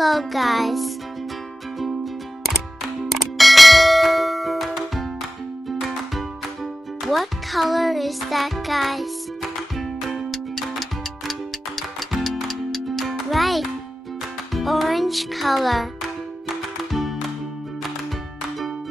Hello guys. What color is that guys? Right. Orange color.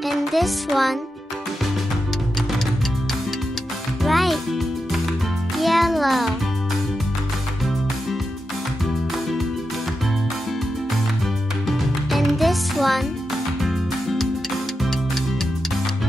And this one? Right. Yellow. One?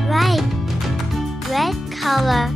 Right. Red color.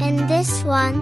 And this one?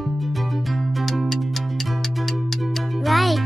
Right.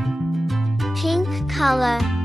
Pink color.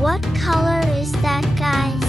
What color is that guys?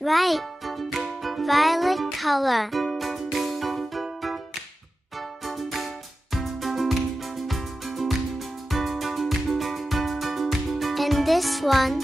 Right. Violet color. And this one?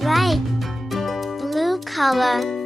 Right. Blue color.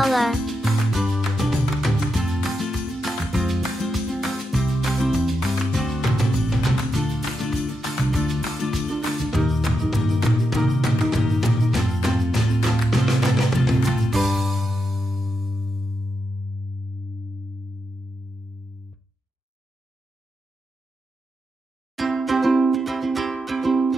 到了。